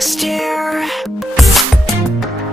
stare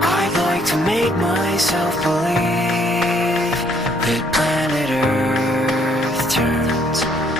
I'd like to make myself believe That planet Earth turns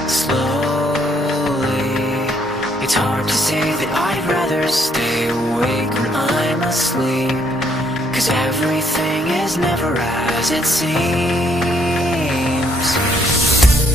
slowly. It's hard to say that I'd rather stay awake when I'm asleep Cause everything is never as it seems.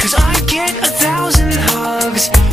Cause I get a thousand hugs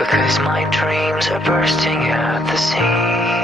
Because my dreams are bursting at the seams.